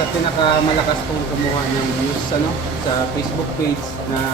Sa pinakamalakas pong kumuha ng views ano, sa Facebook page na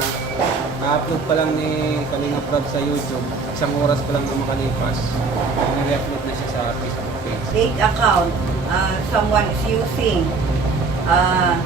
upload pa lang ni Kalinga Prab sa YouTube, isang oras pa lang na makalipas, nire-upload na siya sa Facebook page. fake account, uh, someone is using uh,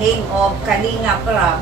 name of Kalinga Prab.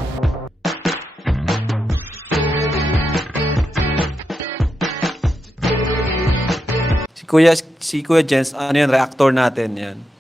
Si Kuya, si Kuya Jens, ano yan, reactor natin yan.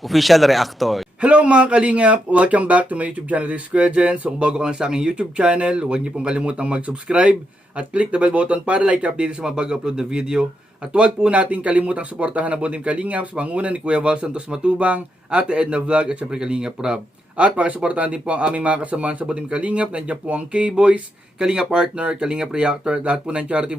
Official reactor. Hello mga kalingap! Welcome back to my YouTube channel, this Jen. So kung bago ka lang sa aking YouTube channel, huwag niyo pong kalimutang mag-subscribe at click the bell button para like update sa mga bago-upload na video. At huwag po nating kalimutang suportahan ang Buntim Kalingap sa pangunan ni Kuya Val Santos Matubang, Ate Edna Vlog at syempre Kalingap Rob. At pakisuportahan din po ang aming mga kasamahan sa Buntim Kalingap. Nandiyan po ang K-Boys, Kalingap Partner, Kalingap Reactor at lahat po ng charity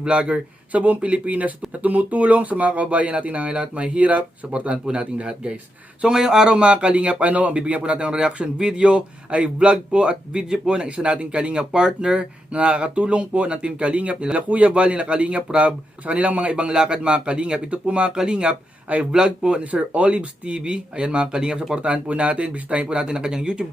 vlogger sa buong Pilipinas na tumutulong sa mga kabayan natin na lahat may hirap. Suportahan po natin lahat guys. So ngayong araw mga Kalingap, ano, ang bibigyan po natin ng reaction video ay vlog po at video po ng isa nating Kalingap partner na nakakatulong po ng Team Kalingap nila Kuya Val, nila Kalingap Rob sa kanilang mga ibang lakad mga Kalingap. Ito po mga Kalingap ay vlog po ni Sir Olives TV. Ayan mga Kalingap, supportahan po natin. Bisitahin po natin ang kanyang YouTube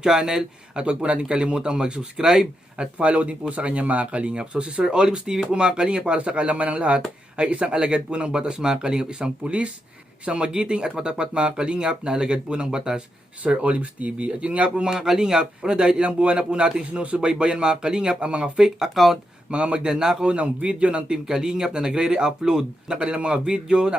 channel at huwag po natin kalimutang mag-subscribe at follow din po sa kanyang mga Kalingap. So si Sir Olives TV po mga Kalingap para sa kaalaman ng lahat ay isang alagad po ng batas mga Kalingap, isang pulis, isang magiting at matapat mga kalingap na alagad po ng batas, Sir Olives TV. At yun nga po mga kalingap, ano dahil ilang buwan na po natin sinusubaybayan mga kalingap ang mga fake account, mga magnanakaw ng video ng Team Kalingap na nagre-re-upload ng kanilang mga video na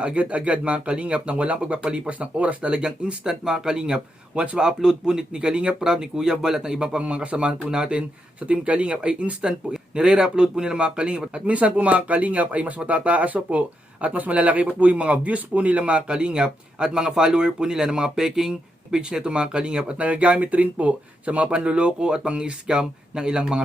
agad-agad mga kalingap nang walang pagpapalipas ng oras talagang instant mga kalingap. Once ma-upload po ni, ni Kalingap Rob, ni Kuya Bal at ng ibang pang mga kasamahan po natin sa Team Kalingap ay instant po. Nire-upload po nila mga kalingap. At minsan po mga kalingap ay mas matataas po at mas malalaki pa po yung mga views po nila mga kalingap at mga follower po nila ng mga peking page nito mga kalingap at nagagamit rin po sa mga panluloko at pang-scam ng ilang mga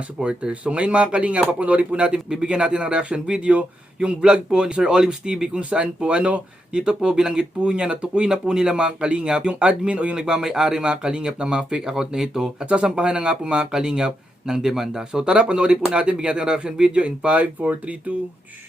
supporters. So ngayon mga kalingap, papanoorin po natin, bibigyan natin ng reaction video, yung vlog po ni Sir Olives TV kung saan po ano, dito po bilanggit po niya na tukoy na po nila mga kalingap, yung admin o yung nagmamay-ari mga kalingap ng mga fake account na ito at sasampahan na nga po mga kalingap ng demanda. So tara, panoorin po natin, bigyan natin ng reaction video in 5, 4, 3, 2,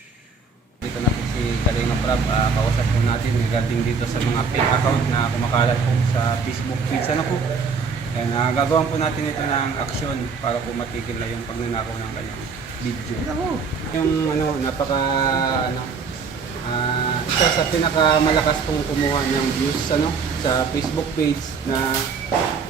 Dito na po si Kalinga Prab, ah, kausap po natin regarding dito sa mga fake account na kumakalat po sa Facebook page. Ano po? And uh, gagawan po natin ito ng aksyon para po matigil na yung pagnanakaw ng kanyang video. Yung ano, napaka ano, ah, isa sa pinakamalakas pong kumuha ng views ano, sa Facebook page na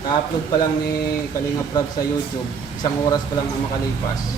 ka-upload pa lang ni Kalinga Prab sa YouTube, isang oras pa lang na makalipas,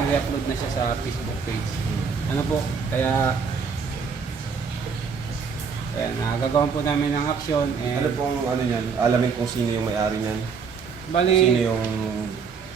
nire-upload na siya sa Facebook page. Ano po, kaya Ayan, nagagawan po namin ng aksyon and Ano pong ano niyan? Alamin kung sino yung may-ari niyan. bali Sino yung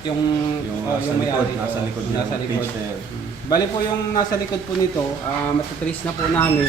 yung yung oh, nasa yung likod, may-ari, nasa likod ng nasa likod. page na yun. Mm. Bali po yung nasa likod po nito, ah matatrace na po namin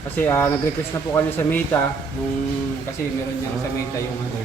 kasi ah, nag-request na po kami sa Meta nung kasi meron niyang sa Meta yung ano.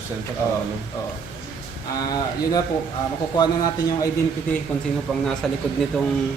center Oo. ano. oo. Ah, yun na po, ah, makukuha na natin yung identity kung sino pang nasa likod nitong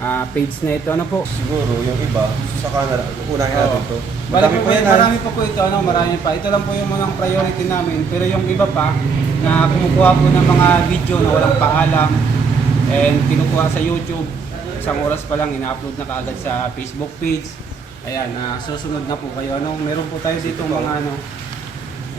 ah, page na ito. Ano po? Siguro yung iba, saka na unahin natin to. Bali Madami po, yan. marami pa po ito, ano, marami pa. Ito lang po yung mga priority namin. Pero yung iba pa, na kumukuha po ng mga video na walang paalam and kinukuha sa YouTube, isang oras pa lang, ina-upload na kaagad sa Facebook page. Ayan, na susunod na po kayo. Ano, meron po tayo dito mga ano.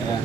Ayan.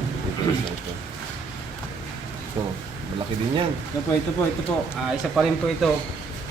So, malaki din yan. Ito po, ito po, ito po. Ah, isa pa rin po ito.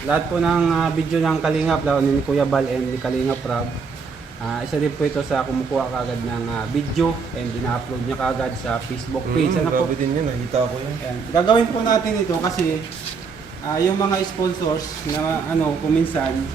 Lahat po ng ah, video ng Kalingap, lalo ni Kuya Bal and ni Kalingap Rob. Ah, isa din po ito sa kumukuha kagad ng ah, video and ina-upload niya kagad sa Facebook page. Mm, ano po? din yan, nakita ko yan. Ayan. Gagawin po natin ito kasi ah, yung mga sponsors na ano, kuminsan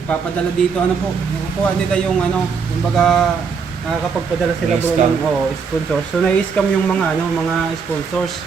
nagpapadala dito, ano po, nakukuha nila yung ano, kumbaga nakakapagpadala sila bro Na-scam. ng oh, sponsors. So nai-scam yung mga ano, mga sponsors.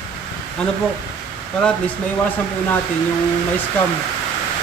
Ano po, para at least maiwasan po natin yung may scam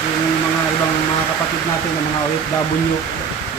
yung mga ibang mga kapatid natin na mga OFW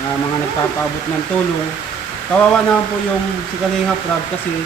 na mga nagpapaabot ng tulong. Kawawa naman po yung si Kalinga Prab kasi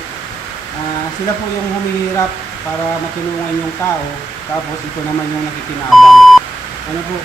Ah, sila po yung humihirap para matulungan yung tao, tapos ito naman yung nakikinabang. Ano po?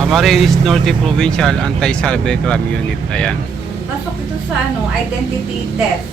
Amarilis Norte Provincial Anti-Cyber Crime Unit. Ayan. Pasok ito sa ano, identity theft.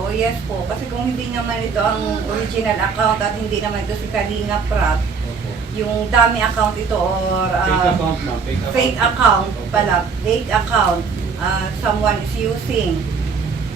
Po. Yes po, kasi kung hindi naman ito ang original account at hindi naman ito si Kalinga Prab, Opo. yung dummy account ito or Fake ah, account ma'am. Fake account. fake account pala, fake account. uh, someone is using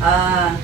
uh,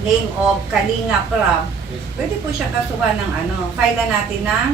name of Kalinga Prab, Yes. pwede po siya kasuhan ng ano, file na natin ng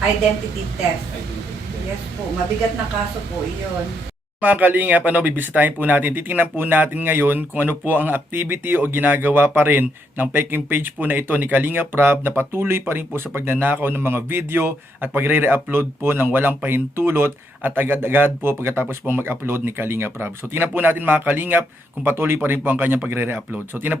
identity theft. I think Yes po, mabigat na kaso po iyon. Mga kalingap, ano, bibisitahin po natin. Titingnan po natin ngayon kung ano po ang activity o ginagawa pa rin ng peking page po na ito ni Kalinga Prab na patuloy pa rin po sa pagnanakaw ng mga video at pagre-re-upload po ng walang pahintulot at agad-agad po pagkatapos po mag-upload ni Kalinga Prab. So tingnan po natin mga kalingap kung patuloy pa rin po ang kanyang pagre-re-upload. So tingnan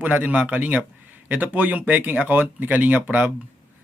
po natin mga kalingap. Ito po yung peking account ni Kalinga Prab.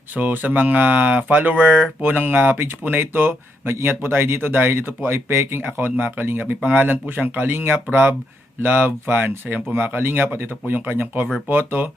So sa mga follower po ng ah, page po na ito, mag-ingat po tayo dito dahil ito po ay peking account mga kalingap. May pangalan po siyang Kalingap Rob Love Fans. Ayan po mga kalingap at ito po yung kanyang cover photo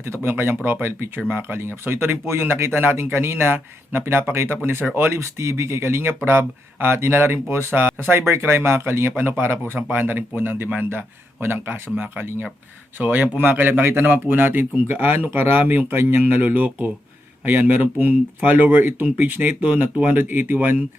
at ito po yung kanyang profile picture mga kalingap. So ito rin po yung nakita natin kanina na pinapakita po ni Sir Olives TV kay Kalingap Rob at dinala rin po sa, sa cybercrime mga kalingap ano para po sampahan na rin po ng demanda o ng kaso mga kalingap. So ayan po mga kalingap, nakita naman po natin kung gaano karami yung kanyang naloloko. Ayan, meron pong follower itong page na ito na 281,000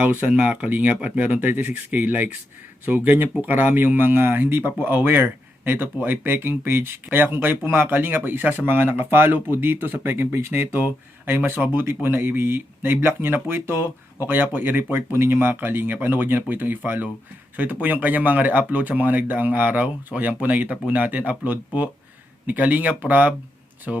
mga kalingap at meron 36k likes. So, ganyan po karami yung mga hindi pa po aware na ito po ay peking page. Kaya kung kayo po mga kalingap ay isa sa mga nakafollow po dito sa peking page na ito, ay mas mabuti po na, i- na i-block nyo na po ito o kaya po i-report po ninyo mga kalingap. Ano, wag nyo na po itong i-follow. So, ito po yung kanyang mga re-upload sa mga nagdaang araw. So, ayan po nakita po natin, upload po ni Kalingap Rob So,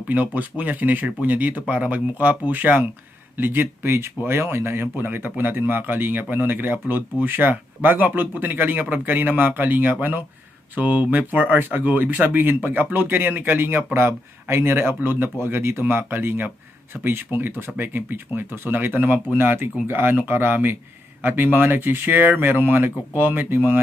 pinopost po niya, sineshare po niya dito para magmukha po siyang legit page po. Ayun, ayun po, nakita po natin mga kalingap, ano, nagre-upload po siya. Bago upload po ito ni Kalingap Rob kanina mga kalingap, ano, so may 4 hours ago, ibig sabihin, pag upload kanina ni Kalingap Rob, ay nire-upload na po agad dito mga kalingap sa page pong ito, sa peking page pong ito. So, nakita naman po natin kung gaano karami. At may mga nag-share, merong mga nagko-comment, may mga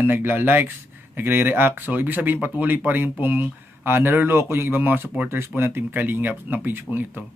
nagla-likes, nagre-react. So, ibig sabihin, patuloy pa rin pong ah, naloloko yung ibang mga supporters po ng Team Kalingap ng page pong ito.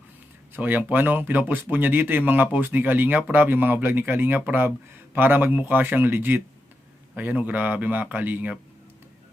So ayan po ano, pinopost po niya dito yung mga post ni Kalingap Rob, yung mga vlog ni Kalingap Rob para magmukha siyang legit. Ayan oh, grabe mga Kalingap.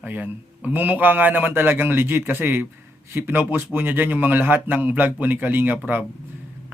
Ayan. Magmumukha nga naman talagang legit kasi si pinopost po niya diyan yung mga lahat ng vlog po ni Kalingap Rob.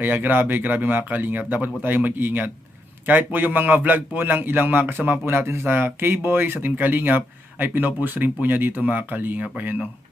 Kaya grabe, grabe mga Kalingap. Dapat po tayong mag-ingat. Kahit po yung mga vlog po ng ilang mga kasama po natin sa K-Boy, sa Team Kalingap, ay pinopost rin po niya dito mga Kalingap. Ayan oh.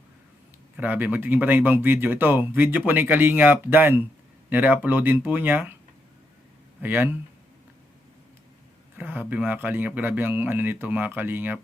Grabe, magtingin pa tayong ibang video. Ito, video po ni Kalingap Dan. Nire-upload din po niya. Ayan. Grabe mga Kalingap. Grabe ang ano nito mga Kalingap.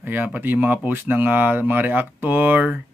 Ayan, pati yung mga post ng ah, mga reactor.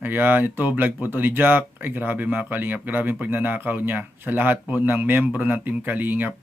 Ayan, ito, vlog po to ni Jack. Ay, grabe mga Kalingap. Grabe yung pagnanakaw niya sa lahat po ng membro ng Team Kalingap.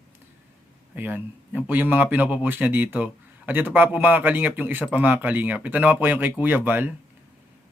Ayan. Yan po yung mga pinopopost niya dito. At ito pa po mga Kalingap, yung isa pa mga Kalingap. Ito naman po yung kay Kuya Val.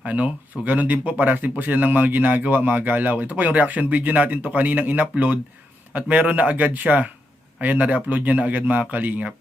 Ano? So, ganun din po. Paras din po sila ng mga ginagawa, mga galaw. Ito po yung reaction video natin to kaninang in-upload. At meron na agad siya. Ayan, na-re-upload niya na agad mga kalingap.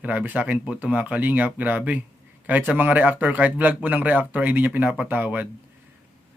Grabe sa akin po ito mga kalingap. Grabe. Kahit sa mga reactor, kahit vlog po ng reactor, ay hindi niya pinapatawad.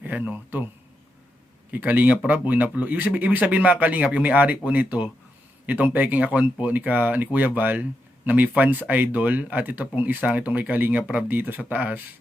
Ayan o, to. Kay Kalingap po, in-upload. Ibig sabihin, ibig sabihin mga kalingap, yung may-ari po nito, itong peking account po ni, ka, ni Kuya Val, na may fans idol, at ito pong isang, itong kay Kalingap Rob dito sa taas,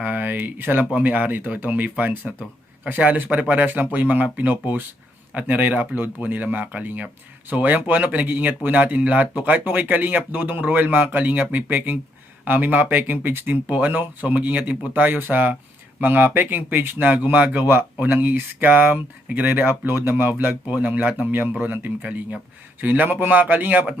ay isa lang po ang may-ari ito, itong may fans na to. Kasi halos pare-parehas lang po yung mga pinopost at nire-upload po nila mga kalingap. So ayan po ano, pinag-iingat po natin lahat po. Kahit po kay Kalingap, Dudong Roel mga kalingap, may peking, ah, may mga peking page din po ano. So mag-ingat din po tayo sa mga peking page na gumagawa o nang i-scam, nagre-re-upload ng mga vlog po ng lahat ng miyembro ng Team Kalingap. So yun lamang po mga Kalingap at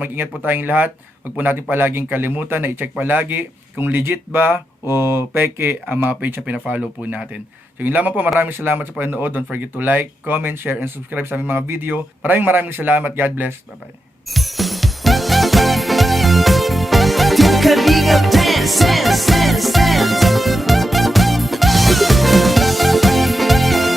mag-ingat po tayong lahat. Huwag po natin palaging kalimutan na i-check palagi kung legit ba o peke ang mga page na pina-follow po natin. So yun lamang po, maraming salamat sa panonood. Don't forget to like, comment, share, and subscribe sa aming mga video. Maraming maraming salamat. God bless. Bye-bye.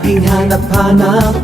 Laging hanap-hanap.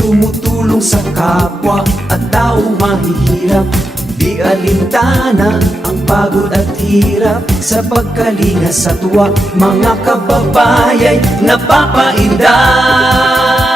Tumutulong sa kapwa at tao mahihirap. Di alintana ang pagod at hirap Sa pagkalinga sa tuwa Mga kababayay napapainda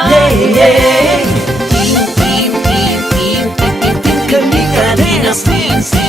Yeah, yeah Team, team, team, team, team, team, team Kalinga dance Team, team, team,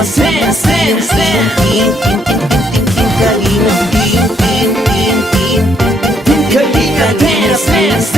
Dance, dance, dance, dance Team, team, team, team, team, team Kalingap Team, team, team, team, team Kalingap Dance, dance,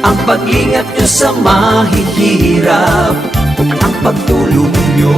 Ang paglingap nyo sa mahihirap Ang pagtulong nyo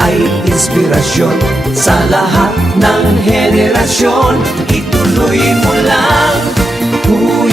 ay inspirasyon Sa lahat ng henerasyon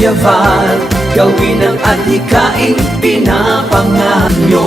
Medieval Gawin ang adhikain pinapanganyo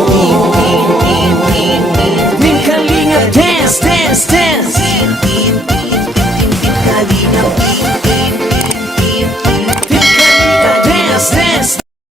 Ning Kalinga Dance, Dance, Dance